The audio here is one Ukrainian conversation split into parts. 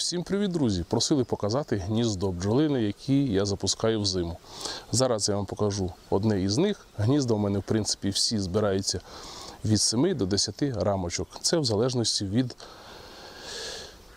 Всім привіт, друзі! Просили показати гніздо бджолини, які я запускаю взиму. Зараз я вам покажу одне із них. Гнізда у мене, в принципі, всі збираються від 7 до 10 рамочок. Це в залежності від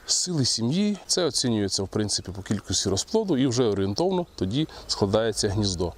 сили сім'ї. Це оцінюється в принципі по кількості розплоду і вже орієнтовно тоді складається гніздо.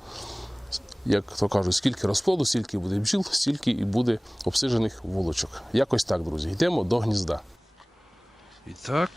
Як то кажуть, скільки розплоду, стільки буде бджіл, стільки і буде обсижених вулочок. Якось так, друзі. Йдемо до гнізда. І так.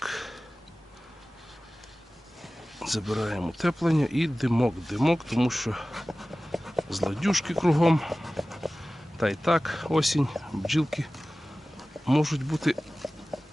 Забираємо утеплення і димок. Димок, тому що злодюшки кругом. Та й так, осінь, бджілки можуть бути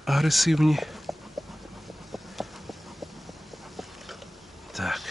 агресивні. Так.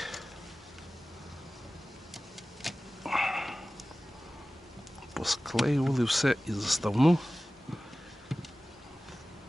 Посклеювали все і заставну.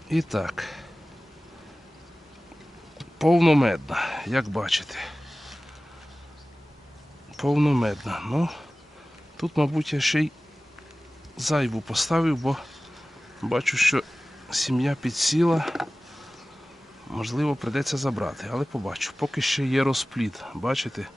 І так. Повномедна, як бачите. Повномедна. Ну, тут, мабуть, я ще й зайву поставив, бо бачу, що сім'я підсіла. Можливо, прийдеться забрати, але побачу. Поки ще є розпліт. Бачите?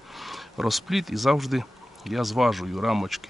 Розпліт і завжди я зважую рамочки.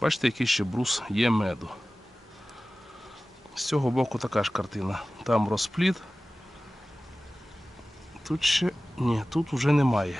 Бачите, який ще брус є меду. З цього боку така ж картина. Там розпліт. Тут ще ні, тут вже немає.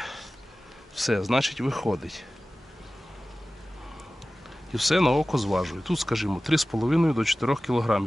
Все, значить виходить. І все на око зважую. Тут, скажімо, 3,5 до 4 кг.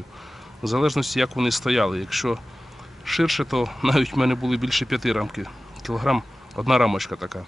В залежності, як вони стояли. Якщо ширше, то навіть в мене були більше 5 рамки. Кілограм одна рамочка така.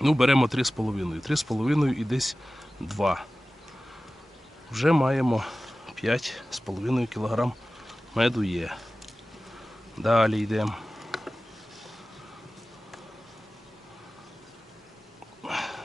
Ну, беремо 3,5. 3,5 і десь 2. Вже маємо 5,5 кг меду є. Далі йдемо.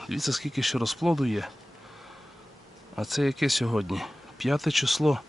Дивіться, скільки ще розплоду є. А це яке сьогодні? П'яте число,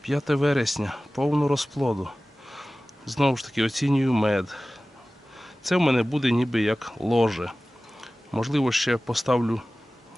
5 вересня, повно розплоду. Знову ж таки оцінюю мед. Це в мене буде ніби як ложе. Можливо, ще поставлю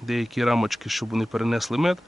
деякі рамочки, щоб вони перенесли мед.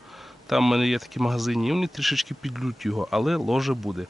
Там в мене є такі магазині, і вони трішечки підлють його, але ложе буде.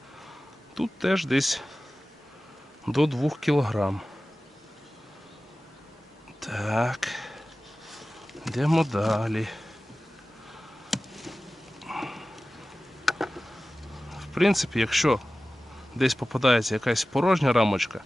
Тут теж десь до 2 кілограм. Так. Йдемо далі. В принципі, якщо десь попадається якась порожня рамочка,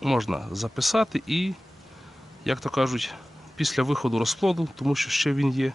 можна записати і, як то кажуть, після виходу розплоду, тому що ще він є,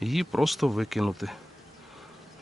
її просто викинути,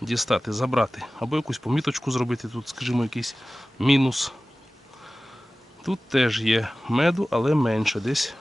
дістати, забрати, або якусь поміточку зробити, тут, скажімо, якийсь мінус. Тут теж є меду, але менше, десь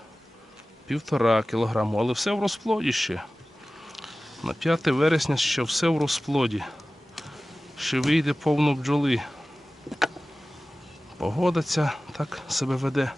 півтора кілограму, але все в розплоді ще. На 5 вересня ще все в розплоді. Ще вийде повно бджоли. Погода ця так себе веде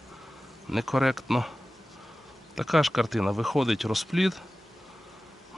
некоректно. Така ж картина. Виходить розплід.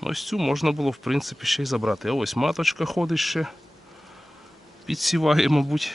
Ось цю можна було, в принципі, ще й забрати. Ось маточка ходить ще. Підсіває, мабуть.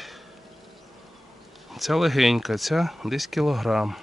Ця легенька, ця десь кілограм.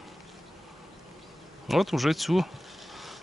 От уже цю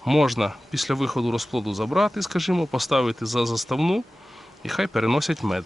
можна після виходу розплоду забрати, скажімо, поставити за заставну і хай переносять мед.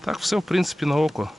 Так все, в принципі, на око.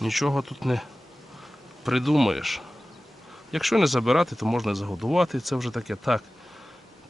Нічого тут не придумаєш. Якщо не забирати, то можна загодувати. Це вже таке так.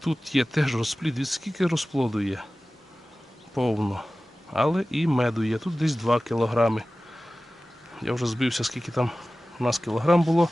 Тут є теж розплід. Від скільки розплоду є? Повно. Але і меду є. Тут десь 2 кілограми. Я вже збився, скільки там у нас кілограм було.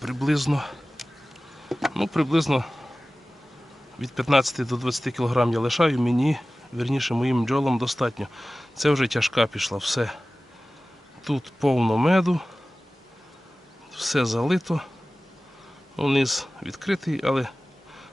Приблизно. Ну, приблизно від 15 до 20 кілограм я лишаю, мені, вірніше, моїм бджолам достатньо. Це вже тяжка пішла, все. Тут повно меду, все залито. Низ відкритий, але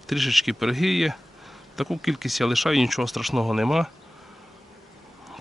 трішечки перегиє. Таку кількість я лишаю, нічого страшного нема.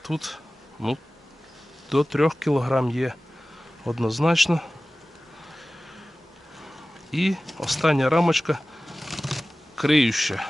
Тут ну, до 3 кг є однозначно. І остання рамочка криюща.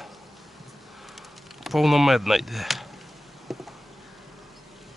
Повномедна йде.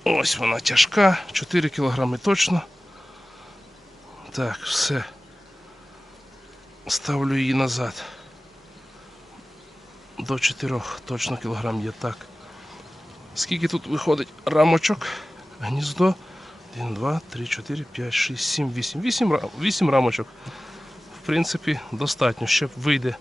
Ось вона тяжка, 4 кг точно. Так, все. Ставлю її назад. До 4 точно кілограм є так. Скільки тут виходить рамочок? Гніздо. 1, 2, 3, 4, 5, 6, 7, 8. 8, 8 рамочок. В принципі, достатньо. Ще вийде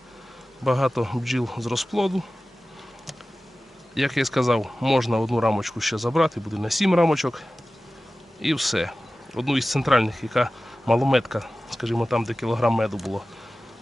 багато бджіл з розплоду. Як я і сказав, можна одну рамочку ще забрати, буде на 7 рамочок. І все. Одну із центральних, яка малометка, скажімо, там, де кілограм меду було,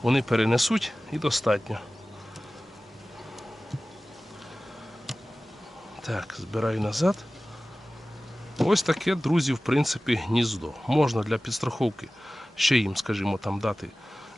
вони перенесуть і достатньо. Так, збираю назад. Ось таке, друзі, в принципі, гніздо. Можна для підстраховки ще їм, скажімо, там дати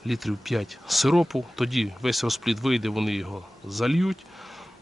літрів 5 сиропу, тоді весь розплід вийде, вони його зальють.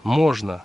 Можна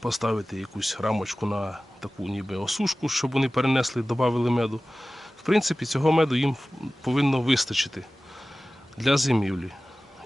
поставити якусь рамочку на таку ніби осушку, щоб вони перенесли, додали меду. В принципі, цього меду їм повинно вистачити для зимівлі.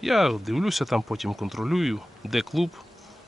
Я дивлюся там, потім контролюю, де клуб.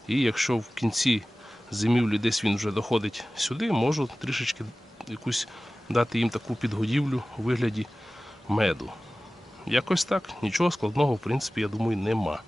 І якщо в кінці зимівлі десь він вже доходить сюди, можу трішечки якусь дати їм таку підгодівлю у вигляді меду. Якось так, нічого складного, в принципі, я думаю, нема.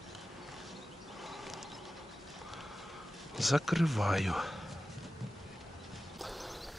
Закриваю.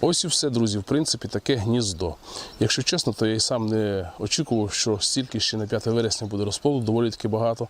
Ось і все, друзі, в принципі, таке гніздо. Якщо чесно, то я і сам не очікував, що стільки ще на 5 вересня буде розплоду, доволі таки багато.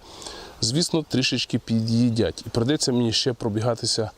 Звісно, трішечки під'їдять. І прийдеться мені ще пробігатися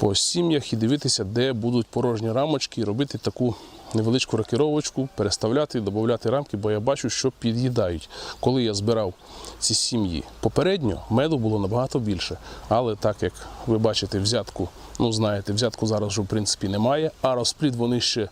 по сім'ях і дивитися, де будуть порожні рамочки, і робити таку невеличку рокіровочку, переставляти, додати рамки, бо я бачу, що під'їдають. Коли я збирав ці сім'ї попередньо, меду було набагато більше. Але так як ви бачите, взятку, ну знаєте, взятку зараз вже в принципі немає, а розплід вони ще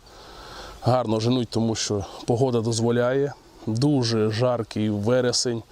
гарно женуть, тому що погода дозволяє. Дуже жаркий вересень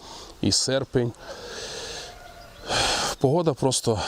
і серпень. Погода просто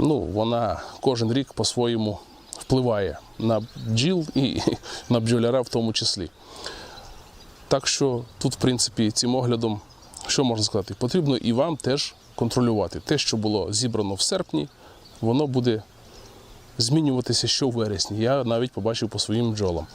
ну, вона кожен рік по-своєму впливає на бджіл і на бджоляра в тому числі. Так що тут, в принципі, цим оглядом, що можна сказати, потрібно і вам теж контролювати. Те, що було зібрано в серпні, воно буде змінюватися що в вересні. Я навіть побачив по своїм бджолам.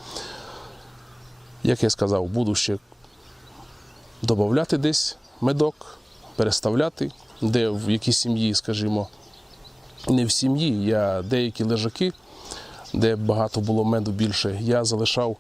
Як я сказав, буду ще додати десь медок, переставляти, де в якій сім'ї, скажімо, не в сім'ї, я деякі лежаки, де багато було меду більше, я залишав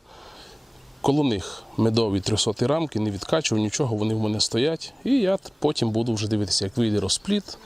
коло них медові 300 рамки, не відкачував нічого, вони в мене стоять. І я потім буду вже дивитися, як вийде розплід.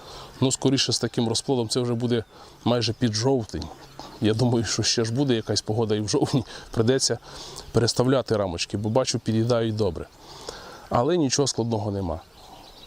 Ну, скоріше з таким розплодом це вже буде майже під жовтень. Я думаю, що ще ж буде якась погода і в жовтні придеться переставляти рамочки, бо бачу, під'їдають добре. Але нічого складного нема.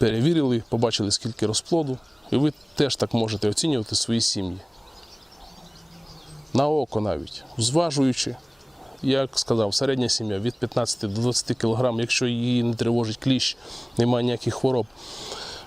Перевірили, побачили, скільки розплоду, і ви теж так можете оцінювати свої сім'ї. На око навіть, зважуючи, як сказав, середня сім'я від 15 до 20 кг, якщо її не тривожить кліщ, немає ніяких хвороб,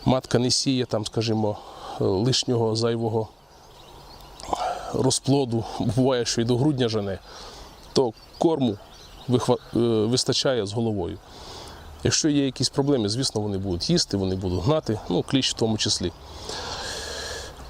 матка не сіє, там, скажімо, лишнього зайвого розплоду, буває, що і до грудня жене, то корму е, вистачає з головою. Якщо є якісь проблеми, звісно, вони будуть їсти, вони будуть гнати, ну, кліщ в тому числі.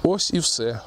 Ось і все.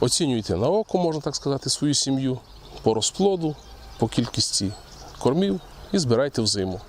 Оцінюйте на око, можна так сказати, свою сім'ю по розплоду, по кількості кормів і збирайте в зиму.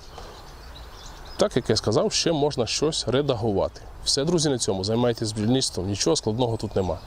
Так як я сказав, ще можна щось редагувати. Все, друзі, на цьому займайтесь бджільництвом, нічого складного тут нема.